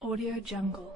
Audio Jungle.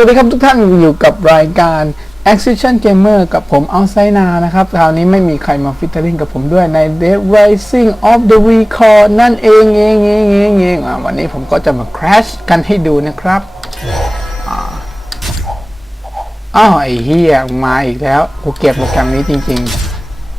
สวัสดีครับทุกท่านอยู่กับรายการ Action Gamer กับผมเอาไซนานะครับ คราวนี้ไม่มีใครมาฟิตเตอร์ลิงกับผมด้วยใน Dead Rising of the Record นั่นเองเองเองเองเองวันนี้ผมก็จะมา crash กันให้ดูนะครับอ้าวไอ้เฮียมาอีกแล้วกูเก็บโปรแกรมนี้จริง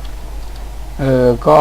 ๆ เออ ก็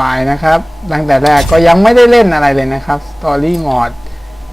บายนะครับ ตั้งแต่แรกก็ยังไม่ได้เล่นอะไรเลยนะครับ Story Mode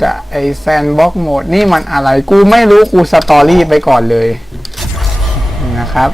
กับไอแซนบ็อกโหมดนี่มันอะไรกูไม่รู้กูสตอรี่ไปก่อนเลยนะครับ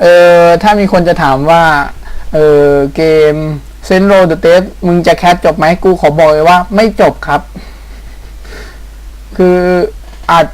เออถ้ามีคนจะถามว่า เออเกมเซนโรเดอะเตสมึงจะแคสจบไหมกูขอบอกเลยว่าไม่จบครับ คืออาจ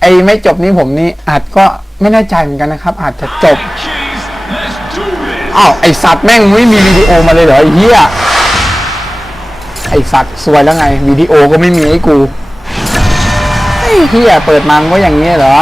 ไอไม่จบนี่ผมนี่อาจก็ไม่แน่ใจเหมือนกันนะครับ อาจจะจบ Let's do this! อ้าวไอสัตว์แม่งไม่มีวิดีโอมาเลยเหรอไอ้เหี้ย ไอสัตว์สวยแล้วไงวิดีโอก็ไม่มีให้กูเหี้ยเปิดมันก็อย่างนี้เหรอ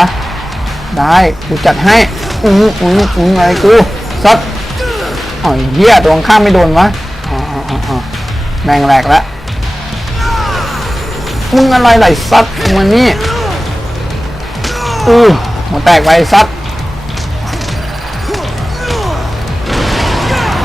ได้กูจัดให้อืออืออืออะไรกูซัดอ๋อไอ้เหี้ยตรงข้ามไม่โดนวะอ๋ออ๋ออ๋อแมงแหลกแล้วมึงอะไรไหลซัดมันนี่อือหัวแตกไปซัด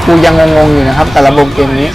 กูยังงงๆอยู่นะครับแต่ระบบเกมนี้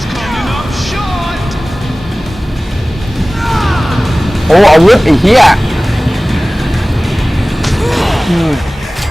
โอ้อาวุธไอ้เหี้ย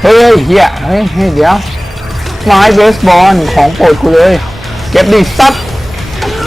เฮ้ยเหี้ยเฮ้ยเดี๋ยวไม้เบสบอลของโปรดกูเลย เก็บดิซัด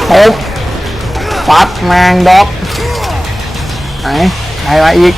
โอ้ฟัดแมงด็อกไหนไหนมาอีก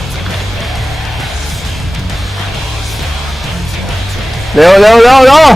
เร็วเร็วเร็วเร็ว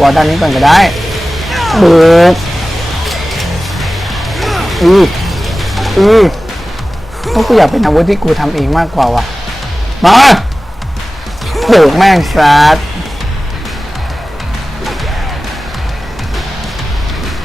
วาด้านนี้ก่อนก็ได้บุกอือ อือพวกกูอยากเป็นอาวุธที่กูทำเองมากกว่าว่ะ มาโบกแม่งซัด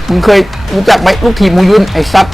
มึงเคยรู้จักไหมลูกทีมมูยุนไอ้ซัด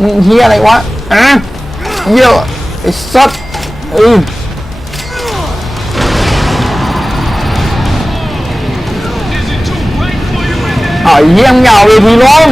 มึงเฮียอะไรวะอะเยอะไอ้ซัดอือ Is it too bright for you in there? อ่าเยี่ยมงยาวเวทีลง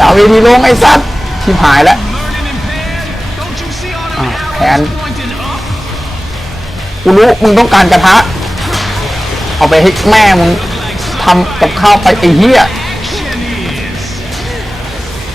อย่าเวทีลงไอ้สัตว์ชิบหายแล้วแขนกูรู้มึงต้องการกระทะ เอาไปให้แม่มึงทำกับข้าวไปไอ้เหี้ย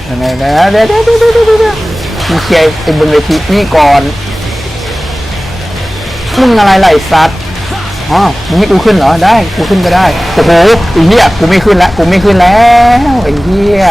เดี๋ยวเดี๋ยวเดี๋ยวเดี๋ยวเดี๋ยวมึงเคลียร์ไอ้บนเวทีนี่ก่อนมึงอะไรไหลซัดอ๋อมึงให้กูขึ้นเหรอ ได้ กูขึ้นก็ได้ โอ้โหไอ้เหี้ย กูไม่ขึ้นแล้ว กูไม่ขึ้นแล้วไอ้เหี้ย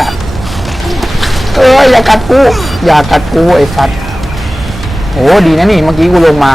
เอ้ยอย่ากัดกู อย่ากัดกูไอ้สัตว์โอ้ดีนะนี่เมื่อกี้กูลงมา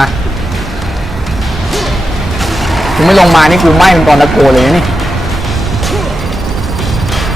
กูไม่ลงมานี่กูไหม้เป็นตอนตะโกเลยนะนี่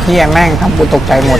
เฮียแม่งทำกูตกใจหมด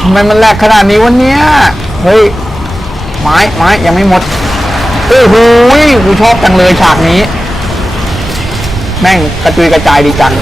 ทำไมมันแหลกขนาดนี้วะเนี่ยเฮ้ยไม้ไม้ยังไม่หมดโอ้โหยกูชอบจังเลยฉากนี้ แม่งกระจุยกระจายดีจัง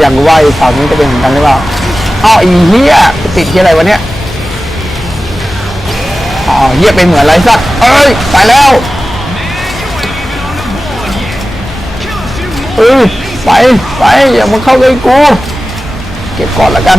อยากรู้ว่าไอ้เสานี้จะเป็นเหมือนกันหรือเปล่าอ้าวไอ้เหี้ยติดที่อะไรวะเนี่ยอ๋อเหี้ยเป็นเหมือนไรสักเอ้ยตายแล้วเอ้ยไปไปอย่ามาเข้าใกล้กูเก็บก่อนละกัน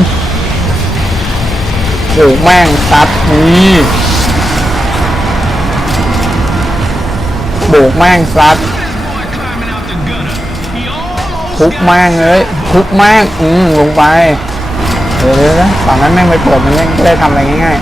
โอ้แม่งซัดนี่โบกแม่งซัด ทุบแม่งเลยทุบแม่งอืมลงไปเดี๋ยวนะฝั่งนั้นแม่งไปเปิดมันแม่งก็ได้ทำอะไรง่าย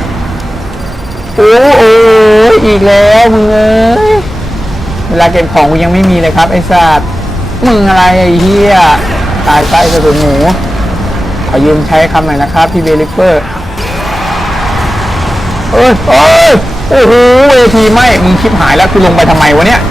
ๆโอ้โอ้อีกแล้วมึงเอ้ยเวลาเก็บของกูยังไม่มีเลยครับไอ้สัตว์มึงอะไรไอ้เหี้ยตายไปกระสุนหมูขอยืมใช้คำหน่อยนะครับพี่เบลิเฟอร์เอ้ยเอ้ยโอ้โหเวทีไหมมึงชิบหายแล้วกูลงไปทำไมวะเนี่ย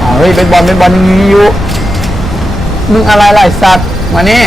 อ๋อ เฮ้ยเป็นบอลเป็นบอลยังมีอยู่มึงอะไรไอ้สัตว์มานี่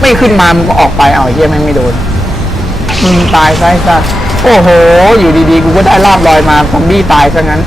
ไม่ขึ้นมามึงก็ออกไปเอาเหี้ยแม่งไม่โดนมึงตายซะไอ้สัตว์โอ้โห อยู่ดีๆ กูก็ได้ลาบลอยมาซอมบี้ตายซะงั้น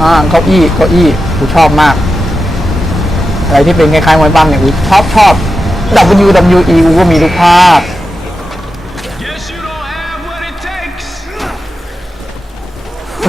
อ่าเก้าอี้เก้าอี้กูชอบมาก อะไรที่เป็นคล้ายๆมวยปั้มเนี่ยกูชอบชอบ WWE กูก็มีทุกภาค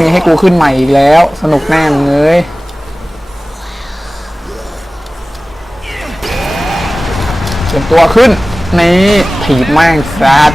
มีให้กูขึ้นใหม่อีกแล้ว สนุกแน่มึงเอ้ยเตรียมตัวขึ้น นี่ถีบแม่งซัด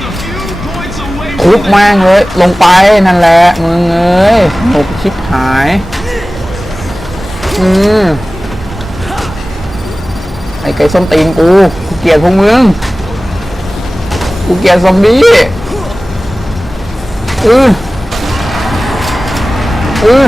ทุบแม่งเลย ลงไปนั่นแหละ มึงเอ้ยสนุกชิบหาย อืมไอ้ไก่ส้มตีนกู กูเกลียดพวกมึง กูเกลียดซอมบี้อือ อือ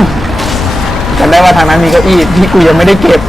จำได้ว่าทางนั้นมีเก้าอี้ที่กูยังไม่ได้เก็บ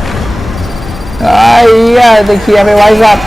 ไอ้เหี้ยจะเคลียร์ไปไว้สัตว์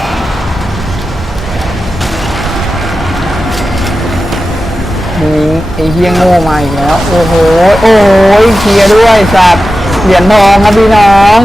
มีไอ้เฮียงโง่มาอีกแล้ว โอ้โห โอ้ยเคลียร์ด้วยสัตว์เหรียญทองครับพี่น้อง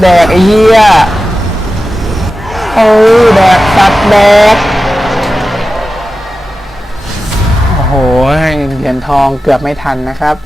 แดกไอ้เฮียโอ้ยแดกสัตว์แดก โอ้โหเหรียญทองเกือบไม่ทันนะครับ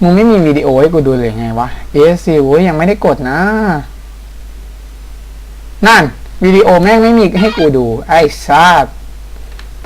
มึงไม่มีวิดีโอให้กูดูเลยไงวะ ASC โอ้ยยังไม่ได้กดนะ นั่นวิดีโอแม่งไม่มีให้กูดู ไอ้ซาด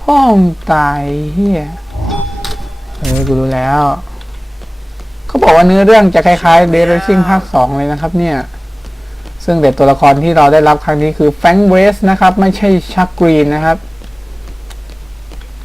พ่อมตายเฮียเออกูรู้แล้ว เขาบอกว่าเนื้อเรื่องจะคล้ายๆ Dead Rising ภาค2เลยนะครับเนี่ย ซึ่งแต่ตัวละครที่เราได้รับครั้งนี้คือแฟงเวสนะครับ ไม่ใช่ชักกรีนนะครับ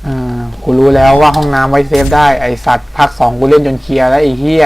อ่ากูรู้แล้วว่าห้องน้ำไว้เซฟได้ไอสัตว์ภาคสองกูเล่นจนเคลียร์แล้วไอเหี้ย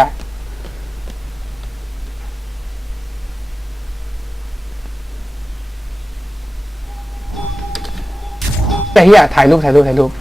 แต่เหี้ยถ่ายรูปถ่ายรูปถ่ายรูป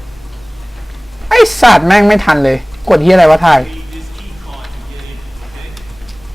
ไอสัตว์แม่งไม่ทันเลย กดเหี้ยอะไรวะถ่าย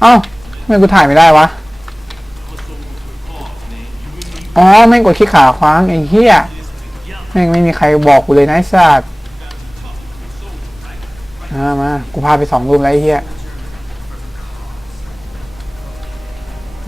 เอ้าทำไมกูถ่ายไม่ได้วะ อ๋อแม่งกดขี้ขาคว้างไอ้เหี้ยแม่งไม่มีใครบอกกูเลยนะไอ้สัตว์มามากูพาไปสองรูมแล้วไอ้เหี้ย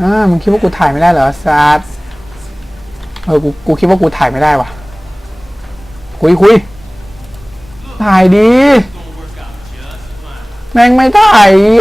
อ่ามึงคิดว่ากูถ่ายไม่ได้เหรอสัตว์เออกูกูคิดว่ากูถ่ายไม่ได้วะคุยคุยถ่ายดีแม่งไม่ได้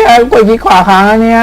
ไอ้กดคลิกขวาค้างเนี่ย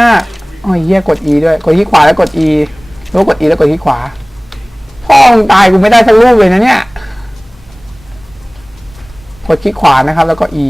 อ๋อเหี้ยกด E ด้วย กดคลิกขวาแล้วกด E แล้วกด E แล้วกดคลิกขวาพ่อ มึงตายกูไม่ได้สักรูปเลยนะเนี่ย กดคลิกขวานะครับ แล้วก็ E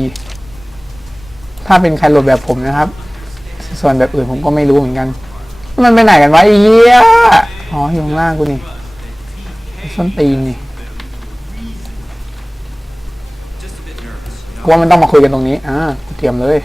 ถ้าเป็นใครโหลดแบบผมนะครับ ส่วนแบบอื่นผมก็ไม่รู้เหมือนกัน มันไปไหนกันวะไอ้เหี้ยอ๋ออยู่ข้างล่างกูนี่ส้นตีนนี่กูว่ามันต้องมาคุยกันตรงนี้ อ่า กูเตรียมเลย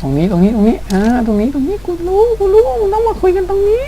ตรงนี้ ตรงนี้ ตรงนี้ อ่า ตรงนี้ ตรงนี้ กูรู้ กูรู้ มันต้องมาคุยกันตรงนี้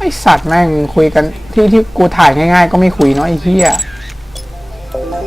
ไอสัตว์แม่งคุยกันที่ที่กูถ่ายง่ายๆ ก็ไม่คุยเนาะไอ้เหี้ย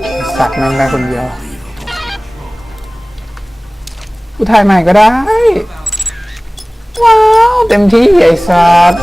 ไอ้สัตว์แม่งได้คนเดียว กูถ่ายใหม่ก็ได้ ว้าว เต็มที่ไอ้สัตว์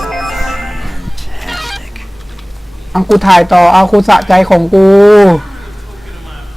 เอากูถ่ายต่อเอากูสะใจของกู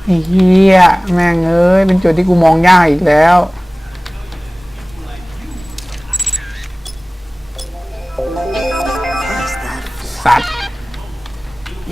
ไอ้เหี้ยแม่งเอ้ยเป็นจุดที่กูมองยากอีกแล้ว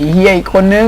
อีเฮียอีกคนนึง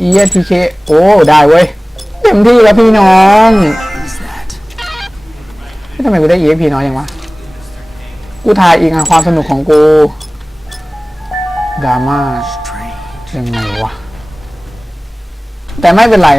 อีเฮียทีเค โอ้ ได้เว้ย เต็มที่แล้วพี่น้องทำไมกูได้ EXP น้อยอยังวะ กูถ่ายอีกอะความสนุกของกูดราม่ายังไงวะ แต่ไม่เป็นไร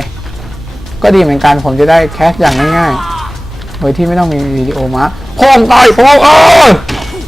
ก็ดีเหมือนกันผมจะได้แคสอย่างง่ายๆ โดยที่ไม่ต้องมีวิดีโอมาพ่องต่อยพ่องโอ้ย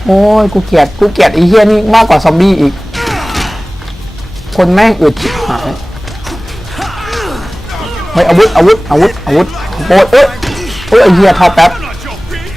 โอ้ยกูเกลียดกูเกลียดไอีเฮียนี่มากกว่าซอมบี้อีก คนแม่งอึดชิบหายเฮ้ยอาวุธอาวุธอาวุธอาวุธโอ้ยเอ้ยเอ้ยไอเฮียทอแป๊บ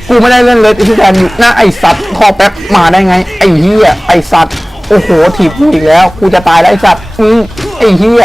กูไม่ได้เล่นเลดที่แทนอยู่หน้าไอสัตว์คอแป๊บมาได้ไง ไอเฮียไอสัตว์โอ้โหถีบกูอีกแล้วกูจะตายแล้วไอสัตว์อืมไอเฮีย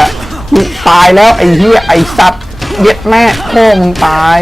ตายแล้วไอเฮียไอสัตว์เย็ดแม่พ่อมึงตาย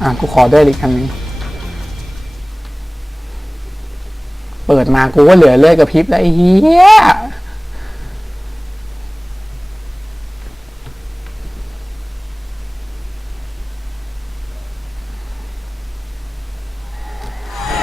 อะกูขอได้วยอีกคำนึงเปิดมากูก็เหลือเลือดกับพริบแล้วไอ้เหี้ย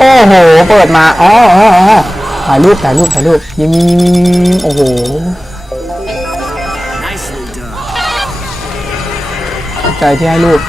โอ้โห เปิดมาอ๋ออ๋ออ๋อถ่ายรูปถ่ายรูปถ่ายรูปยิ้มโอ้โหใจที่ให้รูป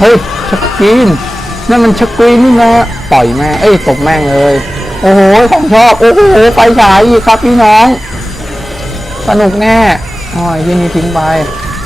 เฮ้ยชักกีนนั่นมันชักกีนนี่นะป่อยแม่เอ้ยตบแม่งเลย โอ้โหของชอบ โอ้โห ไฟฉายอีกครับพี่น้อง สนุกแน่อ๋อไอ้ที่นี่ทิ้งไป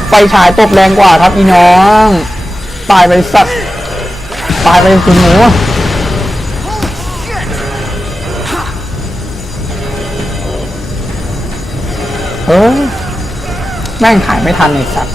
ไฟฉายตบแรงกว่าครับพี่น้อง ตายไปสัตว์ตายไปคุณหนู เออแม่งถ่ายไม่ทันไอ้สัตว์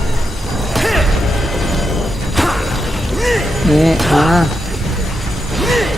นี่อ่า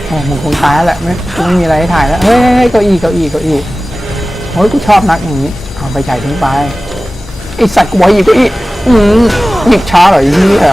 โอ้มึงคงตายแล้วแหละไม่ไม่มีอะไรให้ถ่ายแล้วเฮ้ยเฮ้ยเก้าอี้เก้าอี้เก้าอี้โอ้ยกูชอบนักอย่างนี้เอาไปจ่ายทิ้งไปไอสัตว์กูบอกอีกเก้าอี้อืมหยิบช้าเหรอไอ้เหี้ย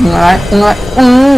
มึงอะไรมึงอะไรอืม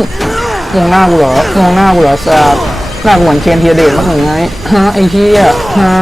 มองหน้ากูเหรอมองหน้ากูเหรอสัตว์หน้ากูเหมือนเคนเทียเดชมากหรือไงฮะไอ้เหี้ยฮะ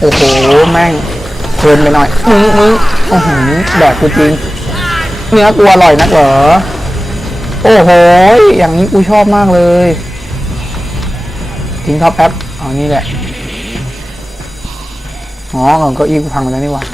โอ้โหแม่งเพลินไปหน่อยมึงมึงโอ้โหแดกกูจริง เนื้อกูอร่อยนักเหรอ โอ้โห อย่างนี้กูชอบมากเลยทิ้งท็อปแป๊บเอานี่แหละอ๋อเงินเก็อีกูพังไปแล้วนี่วะ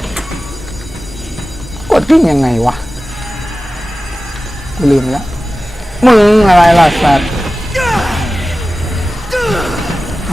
กดทิ้งยังไงวะกูลืมไปแล้วมึงอะไรล่ะสัตว์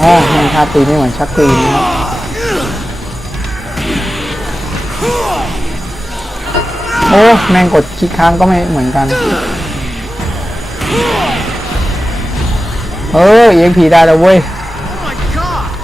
อ๋อมันชาตีไม่เหมือนชักตีนะครับ โอ้ แม่งกดคลิกค้างก็ไม่เหมือนกัน เออ EXP ได้แล้วเว้ย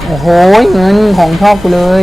โอ้โห เงินของชอบกูเลย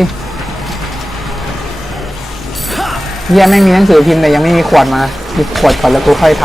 เฮียไม่มีหนังสือพิมพ์แต่ยังไม่มีขวดมามีขวดก่อนแล้วกูค่อยท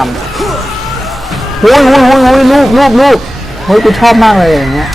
ำโอ้ยโอ้ยโอ้ยโอ้ยรูปรูปรูปเฮ้ยกูชอบมากเลยอย่างเงี้ย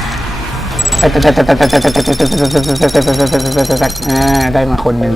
อ่าได้มาคนหนึ่ง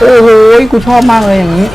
โอ้โหกูชอบมากเลยอย่างนี้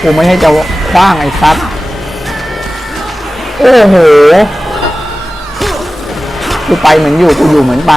กูไม่ให้จะคว้างไอ้ซัดโอ้โหกูไปเหมือนอยู่กูอยู่เหมือนไป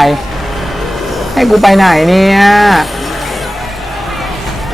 ให้กูไปไหนเนี่ย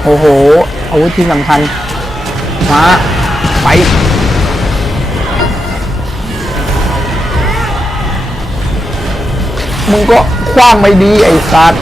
โอ้โหอาวุธที่สำคัญมาไปมึงก็คว้างไม่ดีไอ้ซัด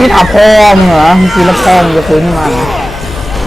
นี่ถามพ่อมึงเหรอมึงคือล้วพ่อมึงจะฟื้นขึ้นมาเหรอ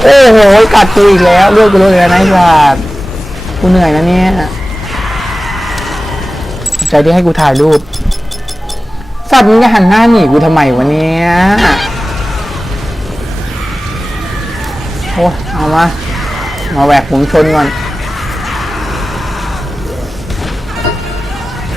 โอ้โหกัดกูอีกแล้วเลือดกูเลยแล้วนะไอ้สัตว์กูเหนื่อยนะเนี่ยใจที่ให้กูถ่ายรูปสัตว์มึงจะหันหน้าหนีกูทำไมวะเนี่ยโอ้เอามา มาแหวกผมชนก่อน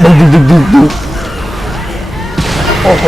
ดึกดึกดึกดึกดึก โอ้โห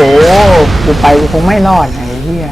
กูไปกูคงไม่รอดไอ้เหี้ย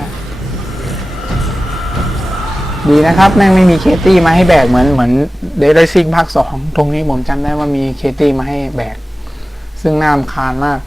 ดีนะครับ แม่งไม่มีเคตี้มาให้แบกเหมือนเหมือนเดรซิ่งภาคสองตรงนี้ผมจำได้ว่ามีเคตี้มาให้แบก ซึ่งน่ารำคาญมาก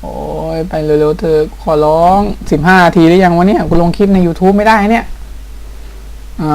โอ้ย ไปเร็วๆเธอขอร้องสิบห้าทีหรือยังวะเนี่ยกูลงคลิปใน YouTube ไม่ได้เนี่ย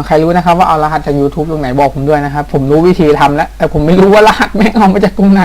ใครรู้นะครับว่าเอารหัสจาก YouTube ตรงไหนบอกผมด้วยนะครับ ผมรู้วิธีทำแล้ว แต่ผมไม่รู้ว่ารหัสแม่งเอามาจากตรงไหน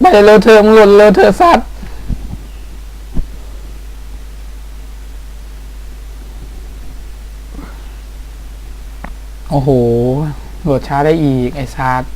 ไปเลอเทอมหล่นเลอเทอสัตว์โอ้โหโหลดช้าได้อีก ไอ้สัตว์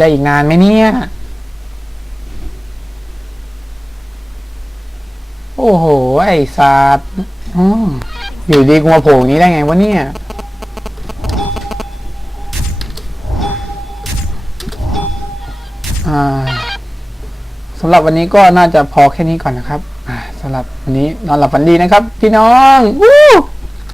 จะอีกนานไหมเนี่ย โอ้โห ไอ้สัตว์อยู่ดีกูมาโผล่อย่างนี้ได้ไงวะเนี่ย สำหรับวันนี้ก็น่าจะพอแค่นี้ก่อนนะครับสำหรับวันนี้นอนหลับฝันดีนะครับ พี่น้องวู้